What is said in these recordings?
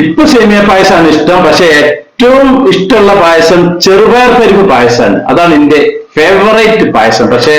ഇപ്പൊ സേമിയ പായസമാണ് ഇഷ്ടം പക്ഷെ ഏറ്റവും ഇഷ്ടമുള്ള പായസം ചെറുപയർ പരിപ്പ് പായസമാണ് അതാണ് എന്റെ ഫേവറേറ്റ് പായസം. പക്ഷെ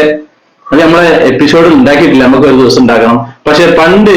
അത് നമ്മളെ എപ്പിസോഡിൽ ഉണ്ടാക്കിയിട്ടില്ല നമുക്ക് ഒരു ദിവസം ഉണ്ടാക്കണം. പക്ഷെ പണ്ട്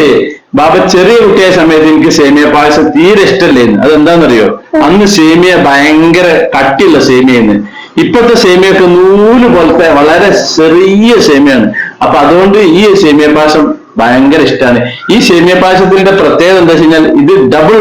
ബാബ ചെറിയ കുട്ടിയായ സമയത്ത് എനിക്ക് സേമിയ പായസം തീരെ ഇഷ്ടമല്ലായിരുന്നു. അതെന്താണെന്നറിയോ? അന്ന് സേമിയ ഭയങ്കര കട്ടിയുള്ള സേമിയെന്ന് ഇപ്പോഴത്തെ സേമിയൊക്കെ നൂൽ പോലത്തെ വളരെ ചെറിയ സേമിയാണ്. അപ്പൊ അതുകൊണ്ട് ഈ സേമിയ പായസം ഭയങ്കര ഇഷ്ടമാണ് ഈ സേമിയ പായസത്തിന്റെ പ്രത്യേകത എന്താ വെച്ച് കഴിഞ്ഞാൽ ഇത് ഡബിൾ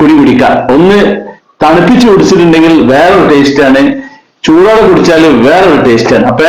കുടി കുടിക്കാം ഒന്ന് തണുപ്പിച്ച് കുടിച്ചിട്ടുണ്ടെങ്കിൽ വേറൊരു ടേസ്റ്റ് ആണ്. ചൂടോടെ കുടിച്ചാൽ വേറൊരു ടേസ്റ്റ് ആണ്. അപ്പൊ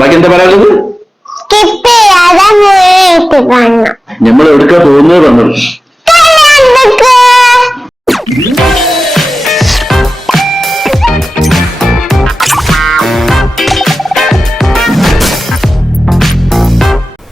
ബാക്കി എന്താ പറയാനുള്ളത്? നമ്മൾ എവിടുക്ക പോകുന്നത് പറഞ്ഞു?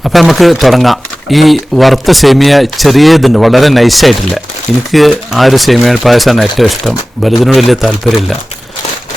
അപ്പൊ നമുക്ക് തുടങ്ങാം. ഈ വറുത്ത സേമിയ ചെറിയതുണ്ട് വളരെ നൈസായിട്ടില്ല എനിക്ക് ആ ഒരു സേമിയ പായസമാണ് ഏറ്റവും ഇഷ്ടം. വലുതിനോട് വലിയ താല്പര്യമില്ല.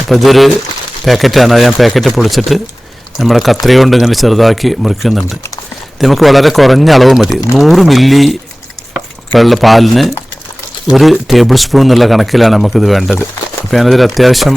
അപ്പോൾ ഇതൊരു പാക്കറ്റാണ് ഞാൻ പാക്കറ്റ് പൊളിച്ചിട്ട് നമ്മുടെ കത്രിക കൊണ്ട് ഇങ്ങനെ ചെറുതാക്കി മുറിക്കുന്നുണ്ട്. നമുക്ക് വളരെ കുറഞ്ഞ അളവ് മതി. നൂറ് മില്ലി വെള്ള പാലിന് ഒരു ടേബിൾ സ്പൂൺ എന്നുള്ള കണക്കിലാണ് നമുക്കിത് വേണ്ടത്. അപ്പോൾ ഞാനതിൽ അത്യാവശ്യം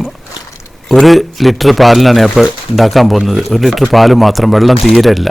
ഒരു ലിറ്റർ പാലിനാണ് ഞാൻ ഇപ്പോൾ ഉണ്ടാക്കാൻ പോകുന്നത്. ഒരു ലിറ്റർ പാൽ മാത്രം വെള്ളം തീരെ ഇല്ല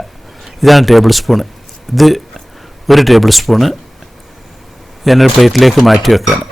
ഇതാണ് ടേബിൾ സ്പൂൺ ഇത് ഒരു ടേബിൾ സ്പൂണ് ഞാനൊരു പ്ലേറ്റിലേക്ക് മാറ്റി വെക്കുകയാണ്.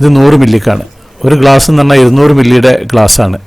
ഇത് നൂറ് മില്ലിക്കാണ്. ഒരു ഗ്ലാസ് എന്ന് പറഞ്ഞാൽ ഇരുന്നൂറ് മില്ലിയുടെ ഗ്ലാസ്സാണ്.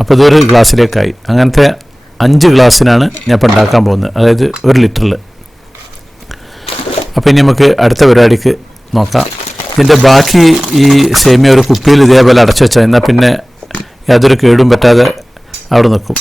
അപ്പോൾ ഇതൊരു ഗ്ലാസ്സിലേക്കായി. അങ്ങനത്തെ അഞ്ച് ഗ്ലാസ്സിനാണ് ഞാൻ ഇപ്പോൾ ഉണ്ടാക്കാൻ പോകുന്നത്. അതായത് ഒരു ലിറ്ററിൽ അപ്പോൾ ഇനി നമുക്ക് അടുത്ത പരിപാടിക്ക് നോക്കാം. ഇതിന്റെ ബാക്കി ഈ സേമിയ ഒരു കുപ്പിയിൽ ഇതേപോലെ അടച്ചു വെച്ചാൽ എന്നാൽ പിന്നെ യാതൊരു കേടും പറ്റാതെ അവിടെ നിൽക്കും.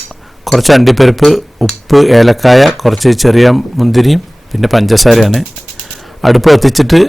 കുറച്ച് അണ്ടിപ്പരിപ്പ് ഉപ്പ് ഏലക്കായ കുറച്ച് ചെറിയ മുന്തിരിയും പിന്നെ പഞ്ചസാരയാണ്. അടുപ്പ് കത്തിച്ചിട്ട്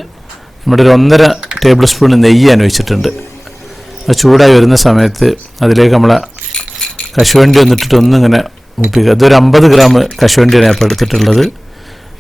നമ്മുടെ ഒരു ഒന്നര ടേബിൾ സ്പൂൺ നെയ്യ് അനുവദിച്ചിട്ടുണ്ട് ചൂടായി വരുന്ന സമയത്ത് അതിലേക്ക് നമ്മളെ കശുവണ്ടി വന്നിട്ടിട്ട് ഒന്നും ഇങ്ങനെ മൂപ്പിക്കുക. അതൊരു അമ്പത് ഗ്രാം കശുവണ്ടിയാണ് ഞാൻ എടുത്തിട്ടുള്ളത്.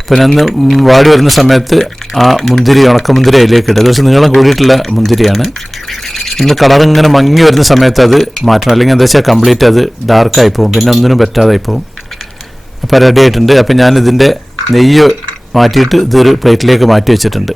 പിന്നെ അന്ന് വാടി വരുന്ന സമയത്ത് ആ മുന്തിരി ഉണക്കമുന്തിരി അതിലേക്ക് ഇടുക. ദിവസം നീളം കൂടിയിട്ടുള്ള മുന്തിരിയാണ്. ഒന്ന് കളർ ഇങ്ങനെ മങ്ങി വരുന്ന സമയത്ത് അത് മാറ്റണം. അല്ലെങ്കിൽ എന്താ വെച്ചാൽ കംപ്ലീറ്റ് അത് ഡാർക്കായി പോകും. പിന്നെ ഒന്നിനും പറ്റാതായി പോകും. അപ്പോൾ റെഡി ആയിട്ടുണ്ട്. അപ്പോൾ ഞാൻ ഇതിന്റെ നെയ്യ് മാറ്റിയിട്ട് ഇതൊരു പ്ലേറ്റിലേക്ക് മാറ്റി വെച്ചിട്ടുണ്ട്.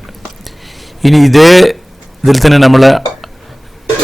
ഇനി ഇതേ ഇതിൽ തന്നെ നമ്മൾ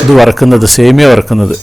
ഇത് വറക്കുന്നത് സേമിയ വറക്കുന്നത്.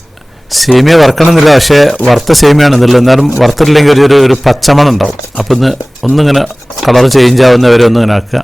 സേമിയ വറക്കണമെന്നില്ല പക്ഷേ വറുത്ത സേമിയാണെന്നില്ല എന്നാലും വറുത്തിട്ടില്ലെങ്കിൽ ഒരു ഒരു പച്ചമണം ഉണ്ടാവും. അപ്പോൾ ഒന്ന് ഒന്നിങ്ങനെ കളർ ചേഞ്ച് ആവുന്നവരെ ഒന്നിങ്ങനെ ആക്കുക.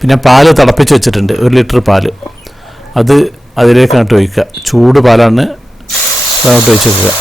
പിന്നെ പാൽ തിളപ്പിച്ച് വെച്ചിട്ടുണ്ട് ഒരു ലിറ്റർ പാൽ. അത് അതിലേക്ക് അങ്ങോട്ട് ഒഴിക്കുക. ചൂട് പാലാണ് അങ്ങോട്ട് ഒഴിച്ച് വെക്കുക.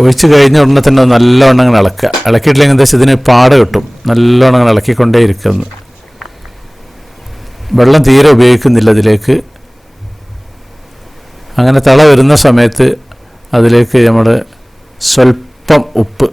ഒഴിച്ച് കഴിഞ്ഞ ഉടനെ തന്നെ നല്ലവണ്ണം അങ്ങനെ ഇളക്കുക. ഇളക്കിയിട്ടില്ലെങ്കിൽ എന്താ ഇതിന് പാട കിട്ടും. നല്ലവണ്ണം അങ്ങനെ ഇളക്കിക്കൊണ്ടേ ഇരിക്കുന്നു വെള്ളം തീരെ ഉപയോഗിക്കുന്നില്ല ഇതിലേക്ക്. അങ്ങനെ തള വരുന്ന സമയത്ത് അതിലേക്ക് നമ്മൾ സ്വല്പം ഉപ്പ്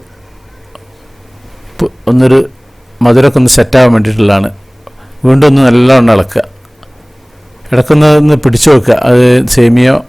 ഒന്നൊരു മധുരമൊക്കെ ഒന്ന് സെറ്റാകാൻ വേണ്ടിയിട്ടുള്ളതാണ്. വീണ്ടും ഒന്ന് നല്ലവണ്ണം ഇളക്കുക. ഇടക്കൊന്ന് പിടിച്ചു വെക്കുക. അത് സേമിയോ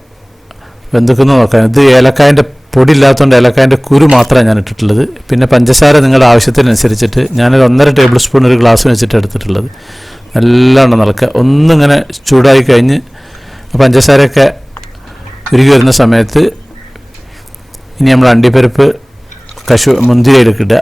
വെന്തുക്കുന്നു നോക്കാൻ. ഇത് ഏലക്കായന്റെ പൊടി ഇല്ലാത്തതുകൊണ്ട് ഏലക്കായന്റെ കുരു മാത്രമേ ഞാൻ ഇട്ടിട്ടുള്ളത്. പിന്നെ പഞ്ചസാര നിങ്ങളുടെ ആവശ്യത്തിനനുസരിച്ചിട്ട് ഞാനൊരു ഒന്നര ടേബിൾ സ്പൂൺ ഒരു ഗ്ലാസ് വെച്ചിട്ട് എടുത്തിട്ടുള്ളത്. നല്ലവണ്ണം നടക്കുക ഒന്നിങ്ങനെ ചൂടായി കഴിഞ്ഞ് പഞ്ചസാരയൊക്കെ ഉരുകി വരുന്ന സമയത്ത് ഇനി നമ്മൾ അണ്ടിപ്പരിപ്പ് കശു മുന്തിരി എടുക്കിടുക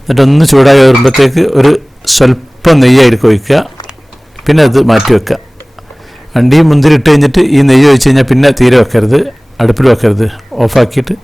എന്നിട്ട് ഒന്ന് ചൂടായി വരുമ്പോഴത്തേക്ക് ഒരു സ്വല്പം നെയ്യ് അതിലേക്ക് ഒഴിക്കുക. പിന്നെ അത് മാറ്റി വെക്കുക. അണ്ടിയും മുന്തിരി ഇട്ട് കഴിഞ്ഞിട്ട് ഈ നെയ്യ് ഒഴിച്ച് കഴിഞ്ഞാൽ പിന്നെ തീരെ വെക്കരുത്. അടുപ്പിൽ വെക്കരുത്. ഓഫാക്കിയിട്ട്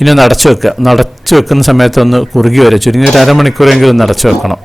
ഇനി ഒന്ന് അടച്ചു വെക്കുക. ഒന്ന് അടച്ചു വെക്കുന്ന സമയത്ത് ഒന്ന് കുറുകി വരെ ചുരുങ്ങി ഒരു അരമണിക്കൂറെങ്കിലും ഒന്ന് അടച്ചു വെക്കണം.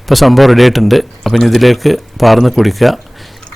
ഇപ്പോൾ സംഭവം റെഡി ആയിട്ടുണ്ട്. അപ്പം ഇനി ഇതിലേക്ക് പാർന്ന് കുടിക്കുക.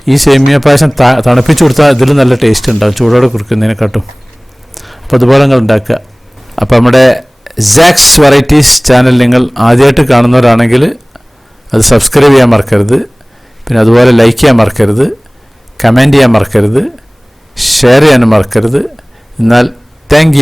ഈ സേമിയ പായസം തണുപ്പിച്ച് കൊടുത്താൽ ഇതിൽ നല്ല ടേസ്റ്റ് ഉണ്ടാവും. ചൂടോടെ കുറിക്കുന്നതിനെക്കാട്ടും അപ്പോൾ അതുപോലെ നിങ്ങൾ ഉണ്ടാക്കുക. അപ്പോൾ നമ്മുടെ സാക്സ് വെറൈറ്റീസ് ചാനൽ നിങ്ങൾ ആദ്യമായിട്ട് കാണുന്നവരാണെങ്കിൽ അത് സബ്സ്ക്രൈബ് ചെയ്യാൻ മറക്കരുത്. പിന്നെ അതുപോലെ ലൈക്ക് ചെയ്യാൻ മറക്കരുത്. കമന്റ് ചെയ്യാൻ മറക്കരുത്. ഷെയർ ചെയ്യാനും മറക്കരുത്. എന്നാൽ താങ്ക്